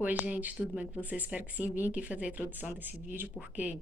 Oi, gente, tudo bem com vocês? Espero que sim. Vim aqui fazer a introdução desse vídeo porque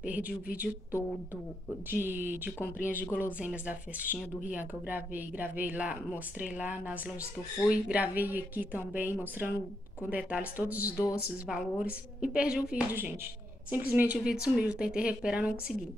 perdi o vídeo todo de, de comprinhas de guloseimas da festinha do Rian que eu gravei. Gravei lá, mostrei lá nas lojas que eu fui. Gravei aqui também, mostrando com detalhes todos os doces, valores. E perdi o vídeo, gente. Simplesmente o vídeo sumiu. Tentei recuperar, não consegui.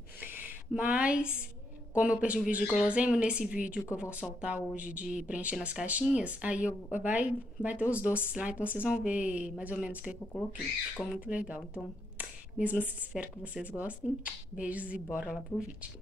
Mas como eu perdi o vídeo de guloseima, nesse vídeo que eu vou soltar hoje de preencher nas caixinhas, aí eu, vai, vai ter os doces lá, então vocês vão ver mais ou menos o que, que eu coloquei. Ficou muito legal. Então, mesmo assim, espero que vocês gostem. Beijos e bora lá pro vídeo.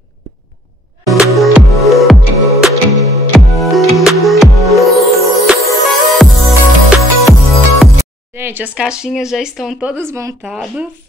Gente, as caixinhas já estão todas montadas.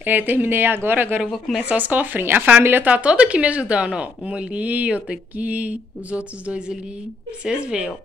É, terminei agora, agora eu vou começar os cofrinhos. A família tá toda aqui me ajudando, ó. Um ali, outro aqui, os outros dois ali. Vocês veem, ó.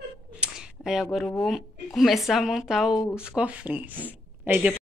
Aí agora eu vou começar a montar os cofrinhos. Aí depois...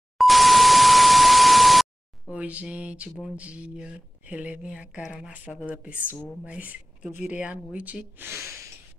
Oi, gente, bom dia. Relevem a cara amassada da pessoa, mas eu virei à noite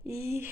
e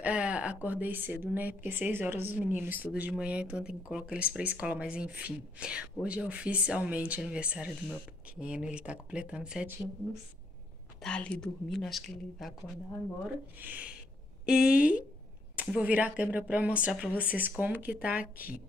é, acordei cedo, né? Porque seis horas os meninos estudam de manhã, então tem que colocar eles pra escola. Mas enfim, hoje é oficialmente aniversário do meu pequeno. Ele tá completando sete anos. Tá ali dormindo, acho que ele vai acordar agora. E vou virar a câmera pra mostrar pra vocês como que tá aqui.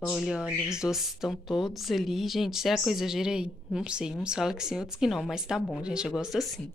Olha, olha, os doces estão todos ali. Gente, será que eu exagerei? Não sei, uns falam que sim, outros que não. Mas tá bom, gente, eu gosto assim.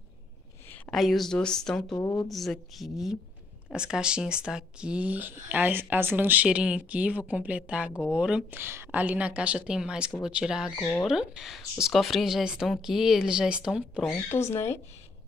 Aí os doces estão todos aqui. As caixinhas estão tá aqui. As, as lancheirinhas aqui, vou completar agora. Ali na caixa tem mais que eu vou tirar agora. Os cofrinhos já estão aqui, eles já estão prontos, né?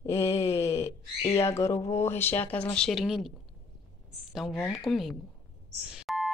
É, e agora eu vou rechear com as lancheirinhas ali. Então vamos comigo.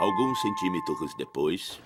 Alguns centímetros depois.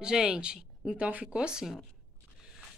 Gente, então ficou assim, ó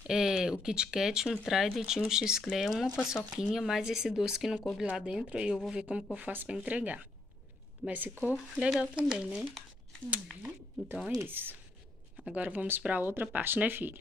é, o Kit Kat, um Trident, um X-Clé, uma paçoquinha, mais esse doce que não coube lá dentro. E eu vou ver como que eu faço para entregar. Mas ficou legal também, né? Uhum. Então é isso. Agora vamos para outra parte, né, filho?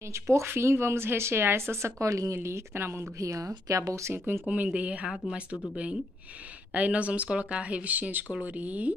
Gente, por fim, vamos rechear essa sacolinha ali que tá na mão do Rian, que é a bolsinha que eu encomendei errado, mas tudo bem. Aí nós vamos colocar a revistinha de colorir,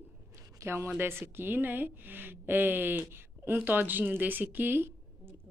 que é uma dessa aqui, né? Uhum. É, um todinho desse aqui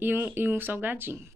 e um, e um salgadinho.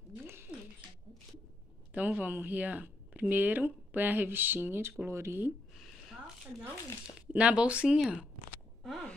Então vamos, Ria. Primeiro, põe a revistinha de colorir. Na bolsinha. Ah.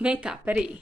Vem cá, peraí.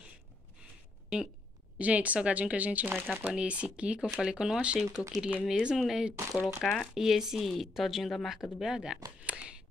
Gente, salgadinho que a gente vai tapando esse aqui, que eu falei que eu não achei o que eu queria mesmo, né, colocar, e esse todinho da marca do BH.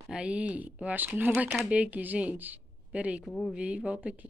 Aí, eu acho que não vai caber aqui, gente. Pera aí que eu vou ver e volto aqui.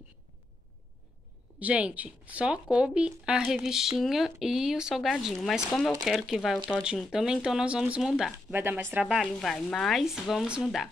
Gente, só coube a revistinha e o salgadinho, mas como eu quero que vai o todinho também, então nós vamos mudar. Vai dar mais trabalho? Vai, mas vamos mudar.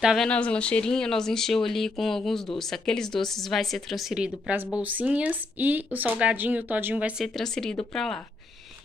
Tá vendo as lancheirinhas? Nós encheu ali com alguns doces. Aqueles doces vai ser transferido para as bolsinhas e o salgadinho, todinho vai ser transferido para lá.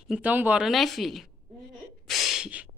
Então, bora, né, filho? Uhum.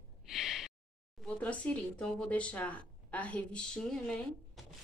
vou transferir. Então, eu vou deixar a revistinha, né?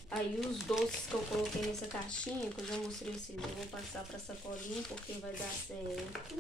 Aí, os doces que eu coloquei nessa caixinha, que eu já mostrei assim, eu vou passar pra sacolinha, porque vai dar certo.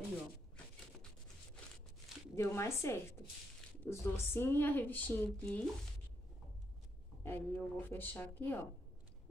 Aí, ó. Deu mais certo. Os docinhos e a revistinha aqui. Aí eu vou fechar aqui, ó.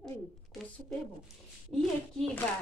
Aí, ficou super bom. E aqui vai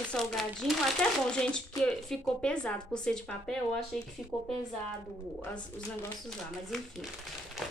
o salgadinho. Até bom, gente, porque ficou pesado. Por ser de papel, eu achei que ficou pesado as, os negócios lá. Mas enfim.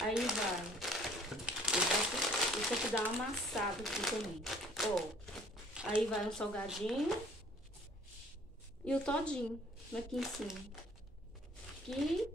Aí vai. Isso aqui dá uma amassada aqui também. Ó. Aí vai o salgadinho. E o todinho aqui em cima. Aqui.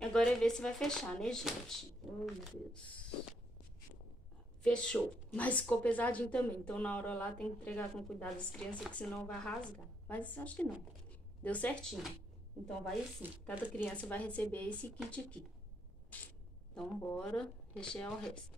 Agora é ver se vai fechar, né, gente? Oh, meu Deus fechou. Mas ficou pesadinho também. Então na hora lá tem que entregar com cuidado as crianças, que senão vai rasgar. Mas acho que não. Deu certinho. Então vai assim. Cada criança vai receber esse kit aqui. Então bora rechear o resto.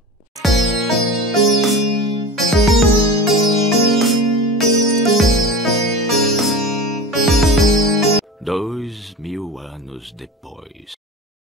Dois mil anos depois.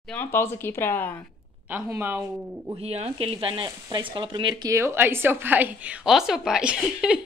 Deu uma pausa aqui pra arrumar o, o Rian, que ele vai na, pra escola primeiro que eu. Aí seu pai. Ó, seu pai.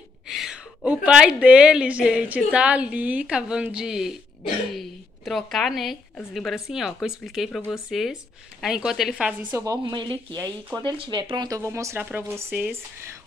o pai dele, gente, tá ali cavando de, de trocar, né, as lembrancinhas, ó, que eu expliquei pra vocês. Aí, enquanto ele faz isso, eu vou arrumar ele aqui. Aí, quando ele estiver pronto, eu vou mostrar pra vocês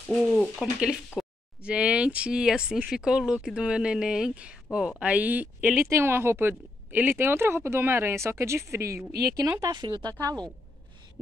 o como que ele ficou. Gente, assim ficou o look do meu neném. Ó, aí ele tem uma roupa, ele tem outra roupa do Homem-Aranha, só que é de frio. E aqui não tá frio, tá calor.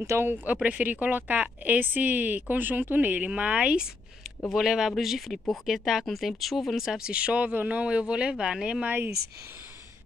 Então, eu preferi colocar esse conjunto nele, mas eu vou levar blusa de frio, porque tá com tempo de chuva, não sabe se chove ou não, eu vou levar, né? Mas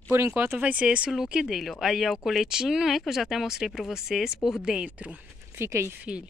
por enquanto vai ser esse o look dele, ó. Aí é o coletinho, né, que eu já até mostrei pra vocês, por dentro. Fica aí, filho.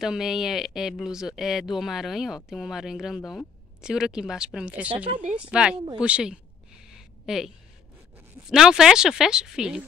Também é, é blusa, é do Homem-Aranha, ó. Tem um Homem-Aranha grandão. Segura aqui embaixo pra mim É fechar. pra desse, Vai, né, mãe? puxa aí. Ei. Não, fecha, fecha, filho.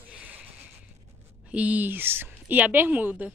Isso. E a bermuda.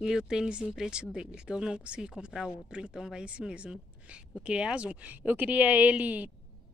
E o tênis em preto dele, que eu não consegui comprar outro, então vai esse mesmo. Eu queria azul. Eu queria ele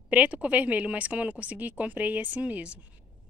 preto com vermelho, mas como eu não consegui, comprei esse mesmo.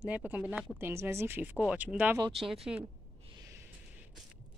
Né, pra combinar com o tênis. Mas enfim, ficou ótimo. Dá uma voltinha, filho.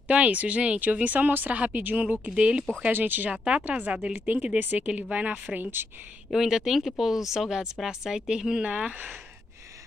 Então é isso, gente. Eu vim só mostrar rapidinho o look dele, porque a gente já tá atrasado. Ele tem que descer, que ele vai na frente. Eu ainda tenho que pôr os salgados pra assar e terminar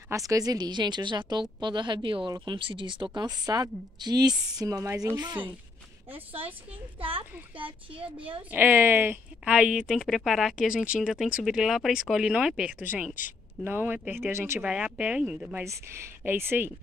as coisas ali. Gente, eu já tô pó da rabiola, como se diz. Tô cansadíssima, mas enfim. mãe, É só esquentar, porque a tia deu. É, aí tem que preparar que a gente ainda tem que subir lá pra escola. E não é perto, gente. Não é perto e a gente vai a pé ainda. Mas é isso aí.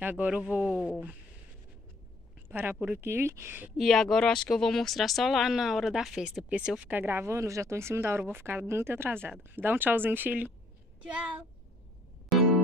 Agora eu vou parar por aqui. E agora eu acho que eu vou mostrar só lá na hora da festa. Porque se eu ficar gravando, eu já tô em cima da hora. Eu vou ficar muito atrasada. Dá um tchauzinho, filho. Tchau.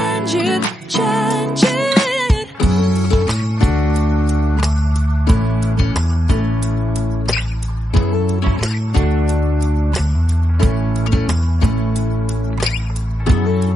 change it, change it.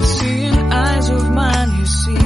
Seeing eyes of mine, you see,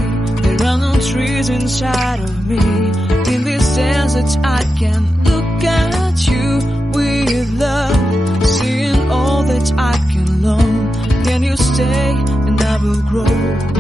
are no trees inside of me. In this desert, I can look at you with love. Seeing all that I can learn. Can you stay and I will? Grow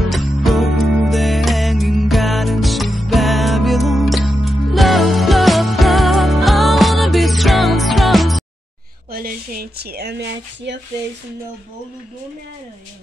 Olha, gente, a minha tia fez o meu bolo do Homem-Aranha.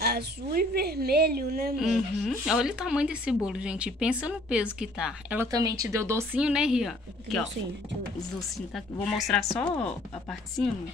ó. Azul e vermelho, né, mãe? Uhum. Olha o tamanho desse bolo, gente. Pensa no peso que tá. Ela também te deu docinho, né, Rian? Aqui, ó. Docinho, ver. Os docinhos tá. Vou mostrar só a parte de cima.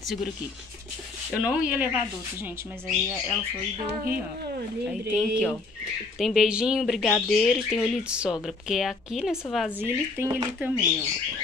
Segura aqui. Eu não ia levar doce, gente, mas aí ela foi e deu o Rian. Ah, Aí tem aqui, ó. Tem beijinho, brigadeiro e tem olho de sogra. Porque aqui nessa vasilha tem ele também, ó.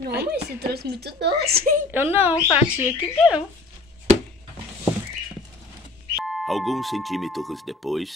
Não, mas você trouxe muito doce. Eu não, Fatia que deu. Alguns centímetros depois.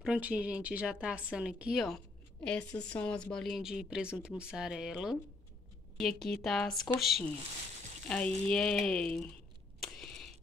Prontinho, gente, já tá assando aqui, ó. Essas são as bolinhas de presunto e mussarela. E aqui tá as coxinhas. Aí é...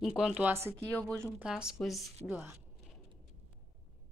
Enquanto assa aqui, eu vou juntar as coisas lá.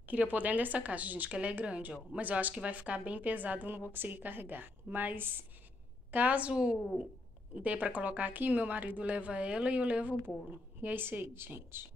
Queria pôr dentro dessa caixa, gente, que ela é grande, ó. Mas eu acho que vai ficar bem pesado, eu não vou conseguir carregar. Mas, caso dê pra colocar aqui, meu marido leva ela e eu levo o bolo. E é isso aí, gente.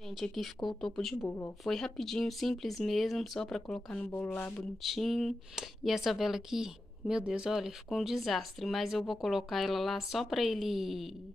Gente, aqui ficou o topo de bolo, ó. Foi rapidinho, simples mesmo, só pra colocar no bolo lá bonitinho. E essa vela aqui, meu Deus, olha, ficou um desastre, mas eu vou colocar ela lá só pra ele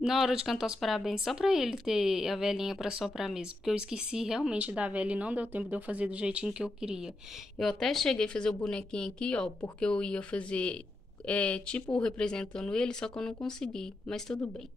na hora de cantar os parabéns, só pra ele ter a velhinha pra soprar mesmo, porque eu esqueci realmente da vela e não deu tempo de eu fazer do jeitinho que eu queria. Eu até cheguei a fazer o bonequinho aqui, ó, porque eu ia fazer é, tipo representando ele, só que eu não consegui, mas tudo bem.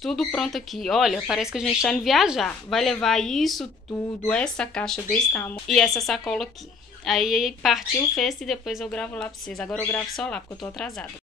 Tudo pronto aqui. Olha, parece que a gente tá indo viajar. Vai levar isso tudo, essa caixa desse tamanho e essa sacola aqui. Aí partiu, fez e depois eu gravo lá pra vocês. Agora eu gravo só lá, porque eu tô atrasada.